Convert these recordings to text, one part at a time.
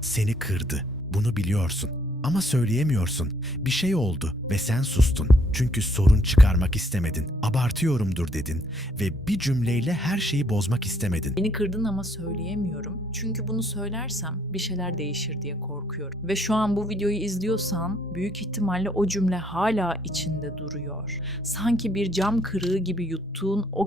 Seni kırdı. Bunu biliyorsun. Ama söyleyemiyorsun. Bir şey oldu ve sen sustun. Çünkü sorun çıkarmak istemedin. Abartıyorumdur dedin ve bir cümleyle her şeyi bozmak istemedin. Beni kırdın ama söyleyemiyorum. Çünkü bunu söylersem bir şeyler değişir diye korkuyorum. Ve şu an bu videoyu izliyorsan büyük ihtimalle o cümle hala içinde duruyor. Sanki bir cam kırığı gibi yuttuğun o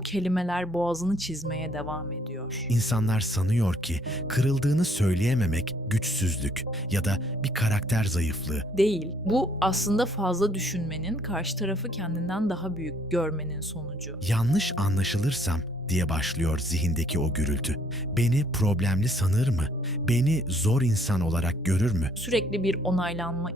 kelimeler boğazını çizmeye devam ediyor. İnsanlar sanıyor ki kırıldığını söyleyememek güçsüzlük ya da bir karakter zayıflığı. Değil. Bu aslında fazla düşünmenin, karşı tarafı kendinden daha büyük görmenin sonucu. Yanlış anlaşılırsam diye başlıyor zihindeki o gürültü. Beni problemli sanır mı? Beni zor insan olarak görür mü? Sürekli bir onaylanma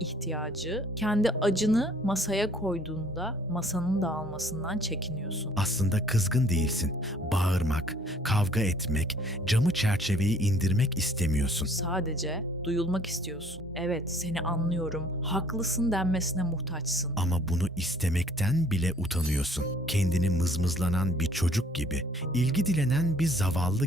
ihtiyacı, kendi acını masaya koyduğunda masanın dağılmasından çekiniyorsun. Aslında kızgın değilsin. Bağırmak, kavga etmek, camı çerçeveyi indirmek istemiyorsun. Sadece duyulmak istiyorsun. Evet, seni anlıyorum. Haklısın denmesine muhtaçsın. Ama bunu istemekten bile utanıyorsun. Kendini mızmızlanan bir çocuk gibi, ilgi dilenen bir zavallı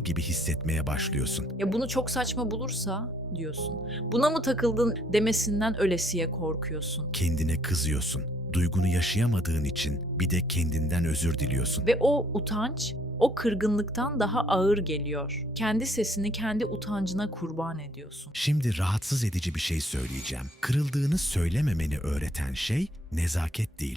gibi hissetmeye başlıyorsun. Ya bunu çok saçma bulursa diyorsun. Buna mı takıldın demesinden ölesiye korkuyorsun. Kendine kızıyorsun. Duygunu yaşayamadığın için bir de kendinden özür diliyorsun. Ve o utanç o kırgınlıktan daha ağır geliyor. Kendi sesini kendi utancına kurban ediyorsun. Şimdi rahatsız edici bir şey söyleyeceğim. Kırıldığını söylememeni öğreten şey nezaket değil.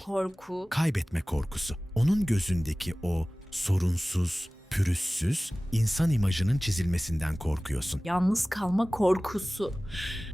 Korku, Kaybetme korkusu. Onun gözündeki o sorunsuz, pürüzsüz insan imajının çizilmesinden korkuyorsun. yalnız kalma korkusu,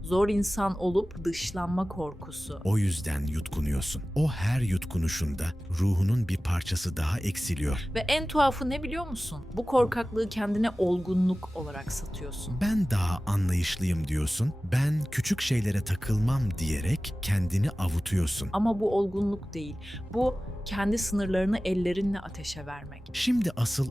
zor insan olup dışlanma korkusu. O yüzden yutkunuyorsun. O her yutkunuşunda ruhunun bir parçası daha eksiliyor. Ve en tuhafı ne biliyor musun? Bu korkaklığı kendine olgunluk olarak satıyorsun. Ben daha anlayışlıyım diyorsun. Ben küçük şeylere takılmam diyerek kendini avutuyorsun. Ama bu olgunluk değil. Bu kendi sınırlarını ellerinle ateşe vermek. Şimdi asıl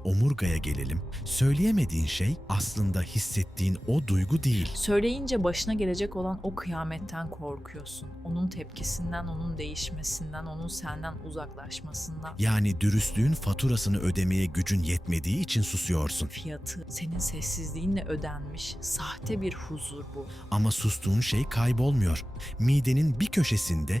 omurgaya gelelim. Söyleyemediğin şey aslında hissettiğin o duygu değil. Söyleyince başına gelecek olan o kıyametten korkuyorsun. Onun tepkisinden, onun değişmesinden, onun senden uzaklaşmasından. Yani dürüstlüğün faturasını ödemeye gücün yetmediği için susuyorsun. Fiyatı senin sessizliğinle ödenmiş. Sahte bir huzur bu. Ama sustuğun şey kaybolmuyor. Midenin bir köşesinde,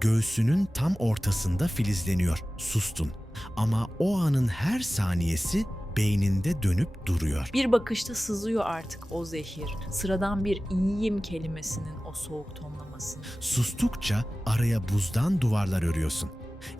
göğsünün tam ortasında filizleniyor. Sustun. Ama o anın her saniyesi beyninde dönüp duruyor. Bir bakışta sızıyor artık o zehir. Sıradan bir iyiyim kelimesinin o soğuk tonlaması. Sustukça araya buzdan duvarlar örüyorsun.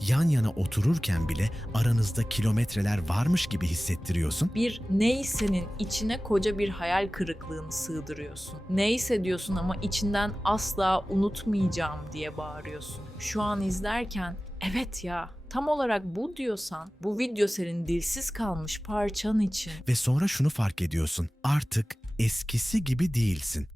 Yan yana otururken bile aranızda kilometreler varmış gibi hissettiriyorsun. Bir neysenin içine koca bir hayal kırıklığını sığdırıyorsun. Neyse diyorsun ama içinden asla unutmayacağım diye bağırıyorsun. Şu an izlerken evet ya tam olarak bu diyorsan bu video senin dilsiz kalmış parçan için. Ve sonra şunu fark ediyorsun. Artık eskisi gibi değilsin.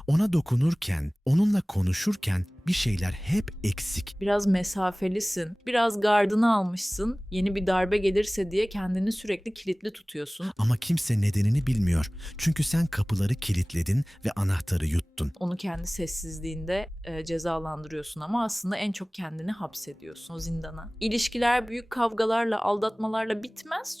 Ona dokunurken, onunla konuşurken bir şeyler hep eksik. Biraz mesafelisin, biraz gardını almışsın. Yeni bir darbe gelirse diye kendini sürekli kilitli tutuyorsun. Ama kimse nedenini bilmiyor. Çünkü sen kapıları kilitledin ve anahtarı yuttun. Onu kendi sessizliğinde e, cezalandırıyorsun ama aslında en çok kendini hapsediyorsun o zindana. İlişkiler büyük kavgalarla, aldatmalarla bitmez.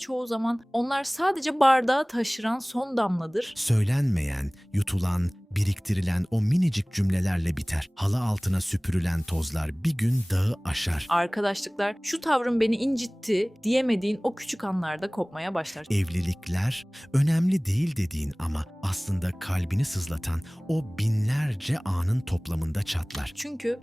Çoğu zaman onlar sadece bardağı taşıran son damladır. Söylenmeyen, yutulan, biriktirilen o minicik cümlelerle biter. Halı altına süpürülen tozlar bir gün dağı aşar. Arkadaşlıklar şu tavrın beni incitti diyemediğin o küçük anlarda kopmaya başlar. Evlilikler önemli değil dediğin ama aslında kalbini sızlatan o binlerce anın toplamında çatlar. Çünkü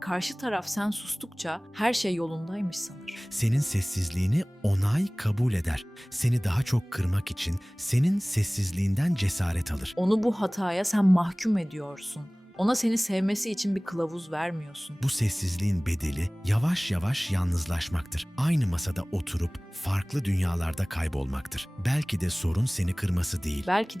karşı taraf sen sustukça her şey yolundaymış sanır. Senin sessizliğini onay kabul eder. Seni daha çok kırmak için senin sessizliğinden cesaret alır. Onu bu hataya sen mahkum ediyorsun. Ona seni sevmesi için bir kılavuz vermiyorsun. Bu sessizliğin bedeli yavaş yavaş yalnızlaşmaktır. Aynı masada oturup farklı dünyalarda kaybolmaktır. Belki de sorun seni kırması değil. Belki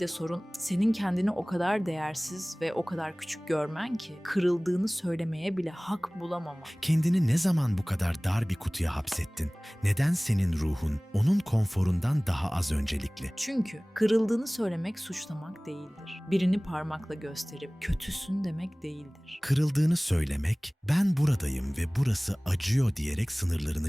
de sorun senin kendini o kadar değersiz ve o kadar küçük görmen ki kırıldığını söylemeye bile hak bulamaman. Kendini ne zaman bu kadar dar bir kutuya hapsettin? Neden senin ruhun onun konforundan daha az öncelikli? Çünkü kırıldığını söylemek suçlamak değildir. Birini parmakla gösterip kötüsün demek değildir. Kırıldığını söylemek, ben buradayım ve burası acıyor diyerek sınırlarını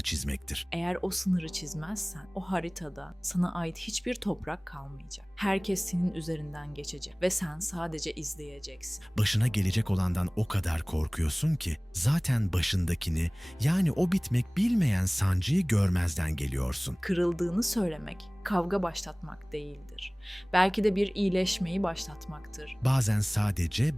çizmektir. Eğer o sınırı çizmezsen o haritada sana ait hiçbir toprak kalmayacak. Herkes senin üzerinden geçecek ve sen sadece izleyeceksin. Başına gelecek olandan o kadar korkuyorsun ki zaten başındakini yani o bitmek bilmeyen sancıyı görmezden geliyorsun. Kırıldığını söylemek kavga başlatmak değildir. Belki de bir iyileşmeyi başlatmaktır. Bazen sadece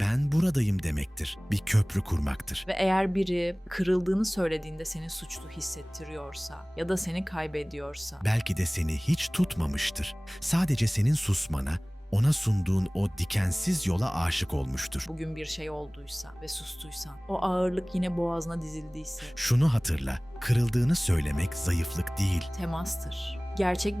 ben buradayım demektir. Bir köprü kurmaktır. Ve eğer biri kırıldığını söylediğinde seni suçlu hissettiriyorsa ya da seni kaybediyorsa Belki de seni hiç tutmamıştır. Sadece senin susmana, ona sunduğun o dikensiz yola aşık olmuştur. bugün bir şey olduysa ve sustuysan, o ağırlık yine boğazına dizildiyse Şunu hatırla, kırıldığını söylemek zayıflık değil. temastır. Gerçek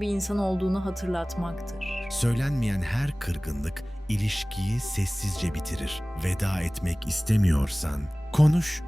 bir insan olduğunu hatırlatmaktır. Söylenmeyen her kırgınlık ilişkiyi sessizce bitirir. Veda etmek istemiyorsan konuş